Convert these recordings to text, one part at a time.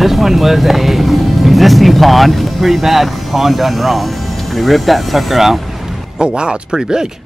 this one was a existing pond, pretty bad pond done wrong. We ripped that sucker out. Oh wow, it's pretty big.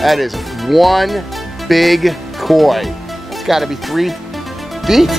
That is one big koi. It's got to be three feet.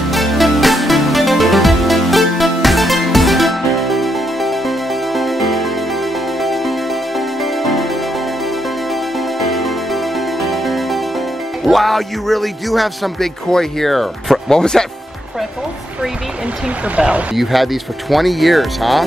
Really do have some big koi here. What was that? Freckles, Freebie, and Tinkerbell. You've had these for 20 years, huh?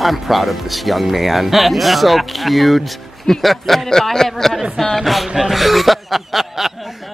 I'm proud of this young man. He's so cute. And if I ever had a son, I would want him to be.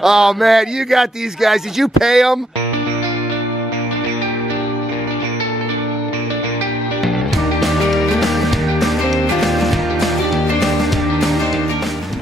Oh man, you got these guys. Did you pay them?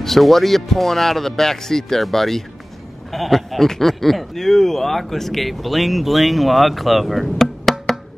So what are you pulling out of the back seat there, buddy? New Aquascape Bling Bling Log Cover.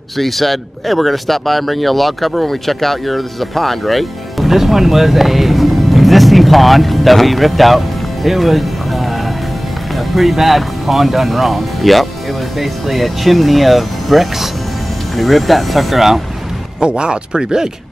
So you said, hey, we're gonna stop by and bring you a log cover when we check out your, this is a pond, right? This one was a existing pond that we ripped out. It was pretty bad pond done wrong. Yep. It was basically a chimney of bricks. We ripped that sucker out. Oh wow, it's pretty big.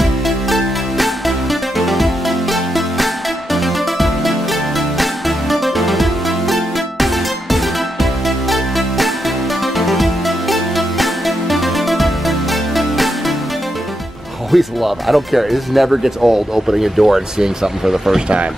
Always love, I don't care, this never gets old opening a door and seeing something for the first time.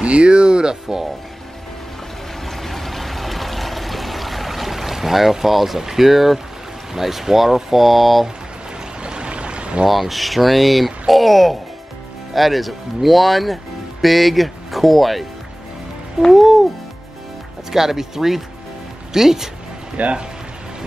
Beautiful. Ohio Falls up here. Nice waterfall. Long stream. Oh, that is one big koi. Woo! That's got to be three feet. Yeah.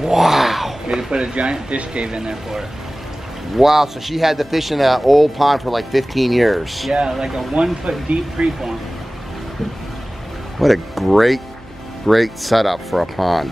Wow. We had to put a giant fish cave in there for it. Wow, so she had the fish in an old pond for like 15 years. Yeah, like a one foot deep creek one. What a great, great setup for a pond.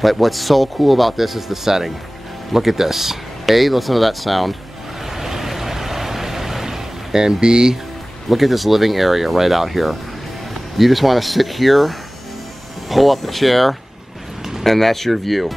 But what's so cool about this is the setting. Look at this. A, listen to that sound. And B, look at this living area right out here. You just want to sit here, pull up a chair, and that's your view.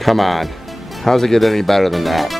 Come on. How does it get any better than that?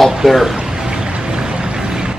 Called dirt.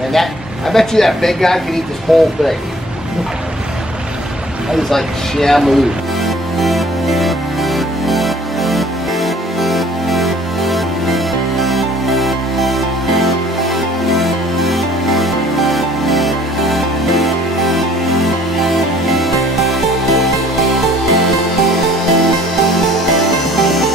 And that, I bet you that big guy could eat this whole thing. That is like shamu.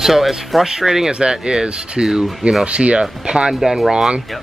So as frustrating as that is to, you know, see a pond done wrong, Yep.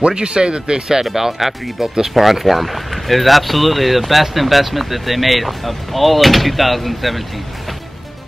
what did you say that they said about after you built this pond for them? It was absolutely the best investment that they made of all of 2017.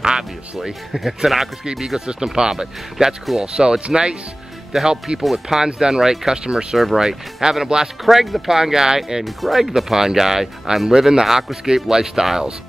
Obviously, it's an aquascape ecosystem pond, but that's cool. So it's nice to help people with ponds done right, customer serve right, having a blast. Craig the pond guy and Greg the pond guy on living the aquascape lifestyles.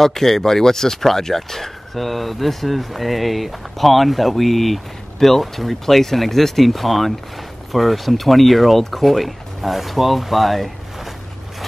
Okay, buddy, what's this project? So this is a pond that we built to replace an existing pond for some 20 year old koi. Uh, 12 by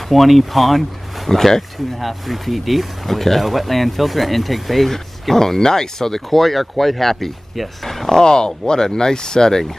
20 pond. Okay. Two and a half, three feet deep with a wetland filter and intake bay. skip- Oh, nice. So the koi are quite happy. Yes. Oh, what a nice setting.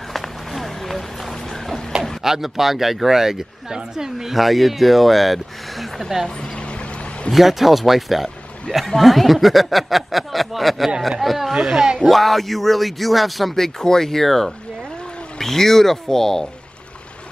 I'm the pond guy, Greg. Nice to meet you. How you doing? He's the best. You gotta tell his wife that. Why? Tell his wife. Oh, okay. Wow, you really do have some big koi here. Yeah. Beautiful.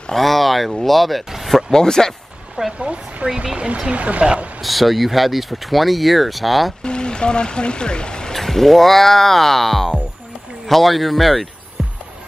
Oh, I love it. Fr- what was that? Freckles, Freebie, and Tinkerbell. So you've had these for 20 years, huh? Mm, Going on 23. Wow. 23 How long have you been married?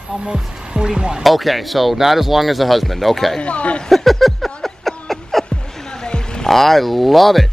almost 41. Okay, so not as long as the husband. Okay. Not as long. Not as long. Those are my babies. I love it.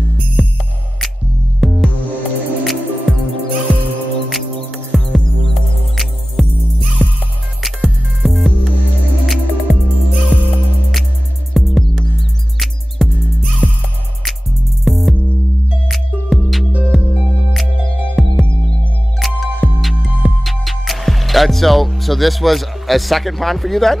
So, so this was a second pond for you then?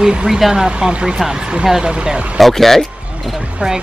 We've redone our pond three times. We had it over there. Okay. And so Craig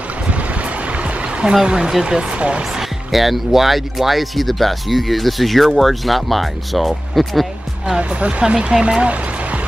came over and did this for us. And why why is he the best? You, you this is your words, not mine. So Okay. uh, the first time he came out,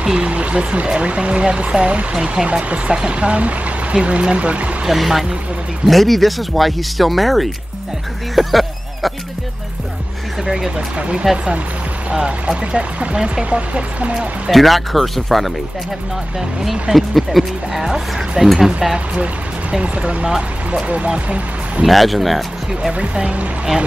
he listened to everything we had to say. When he came back the second time, he remembered the minute little details. maybe this is why he's still married. That could be- he's a good listener. He's a very good listener. We've had some uh, architects, landscape architects come out Do not curse in front of me. that have not done anything that we've asked. They Mm-hmm. come back with things that are not what we're wanting. Imagine that. To everything, and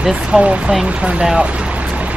this whole thing turned out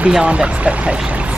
beyond expectations.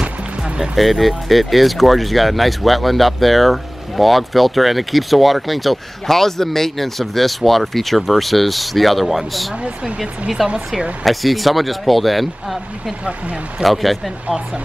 I mean, It, it, beyond it is gorgeous. You got a nice wetland up there, bog filter, and it keeps the water clean. So how is the maintenance of this water feature versus the other ones? When my husband gets, he's almost here. I see He's- someone just pulled in. Um, you can talk to him. Okay. It's been awesome.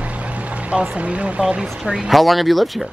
Awesome. Even with all these trees. How long have you lived here?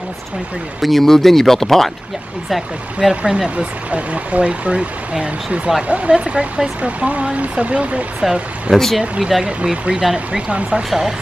Almost 23 years. When you moved in, you built a pond. Yeah, exactly. We had a friend that was uh, in a koi group, and she was like, "Oh, that's a great place for a pond, so build it." So That's- we did. We dug it. We've redone it three times ourselves.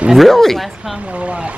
And Really? Last time we were like,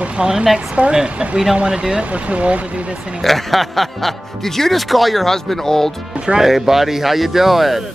"We're calling an expert. we don't want to do it. We're too old to do this anymore." Did you just call your husband old? right. Hey, buddy, how you doing?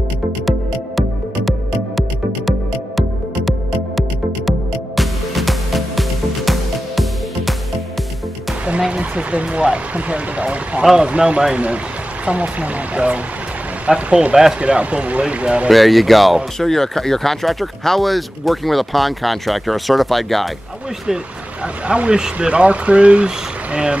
Has been what compared to the old pond? Oh, it's no maintenance. It's almost no maintenance. So I have to pull the basket out and pull the leaves out of it. There you go. So you're a, co- you're a contractor. How is working with a pond contractor, a certified guy? I wish that I, I wish that our crews and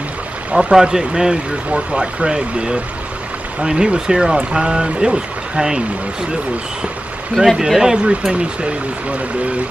our project managers worked like Craig did. I mean, he was here on time. It was painless. It was He Craig did everything he said he was going to do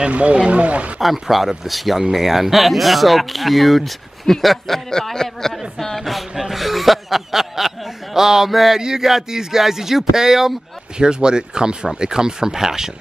and more. and more. I'm proud of this young man. He's so cute. I said if I ever had a son, I would want him to be Oh man, you got these guys. Did you pay them? Here's what it comes from. It comes from passion.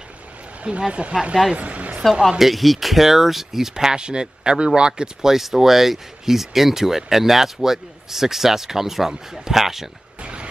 He has a pa- that is so obvious. It, he cares. He's passionate. Every rock gets placed the way He's into it, and that's what success comes from. Passion.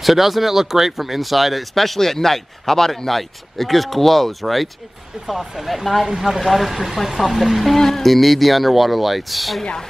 So doesn't it look great from inside, especially at night? How about at night? It just um, glows, right? It's, it's awesome at night and how the water reflects off the fence. You need the underwater lights. Oh yeah,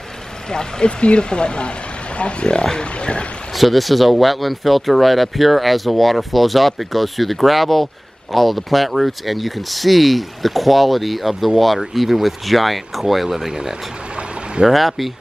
yeah, it's beautiful at night. Absolutely Yeah. beautiful. So this is a wetland filter right up here. As the water flows up, it goes through the gravel, all of the plant roots, and you can see the quality of the water even with giant koi living in it. They're happy.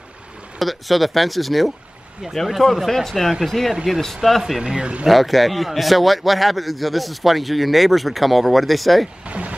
So the, so the fence is new? Yes, Yeah, we tore the fence that. down because he had to get his stuff in here today. Okay. So what what happened? So this is funny. So your neighbors would come over. What did they say?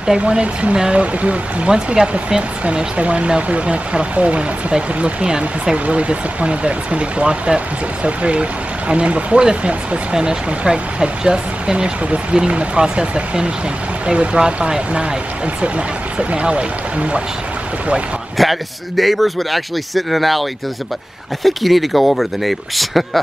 They wanted to know if we were once we got the fence finished. They wanted to know if we were going to cut a hole in it so they could look in because they were really disappointed that it was going to be blocked up because it was so pretty. And then before the fence was finished, when Craig had just finished or was getting in the process of finishing, they would drive by at night and sit in the, sit in the alley and watch the koi pond. That is, neighbors would actually sit in an alley to listen. But I think you need to go over to the neighbors.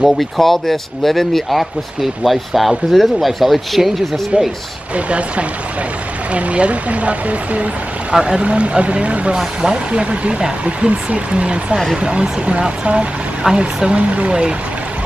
well, we call this living the aquascape lifestyle because it is a lifestyle. It changes the space. is. It does change the space. And the other thing about this is, our other one over there, we're like, why did we ever do that? We couldn't see it from the inside. We can only see it from the outside. I have so enjoyed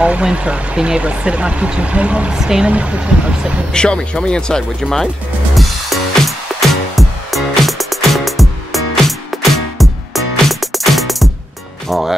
all winter being able to sit at my kitchen table, stand in the kitchen, or sit in the Show me, show me inside. Would you mind?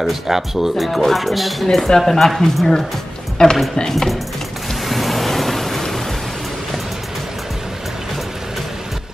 That is absolutely So I can gorgeous. open this up and I can hear everything.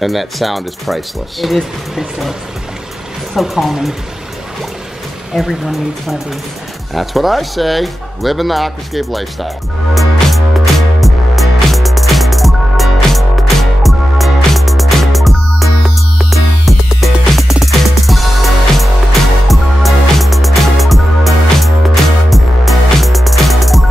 And that sound is priceless. It is priceless. So calming. Everyone needs one of these. That's what I say. Living the aquascape lifestyle.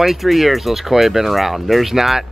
23 years those koi have been around. There's not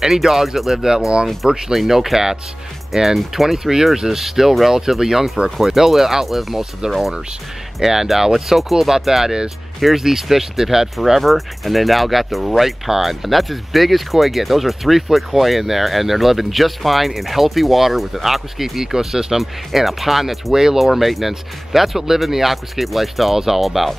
any dogs that live that long, virtually no cats, and 23 years is still relatively young for a koi. They'll outlive most of their owners. And uh, what's so cool about that is, here's these fish that they've had forever, and they now got the right pond. And that's as big as koi get. Those are three foot koi in there, and they're living just fine in healthy water with an aquascape ecosystem and a pond that's way lower maintenance. That's what living the aquascape lifestyle is all about.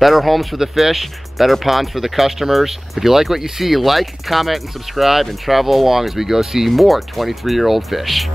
Better homes for the fish, better ponds for the customers. If you like what you see, like, comment, and subscribe, and travel along as we go see more 23-year-old fish.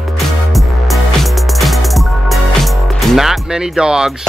Not many dogs.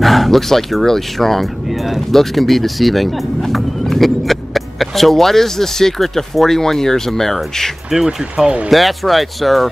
Looks like you're really strong. Yeah. Looks can be deceiving. so what is the secret to 41 years of marriage? Do what you're told. That's right, sir.